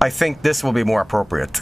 I think this will be more appropriate.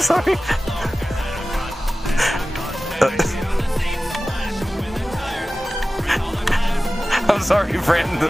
Sorry. I'm sorry, friend.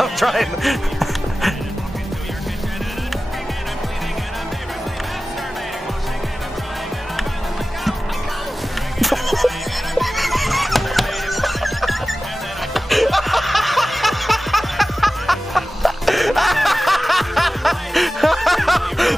I'm trying.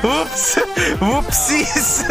Whoops! Whoopsies!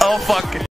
oh fuck.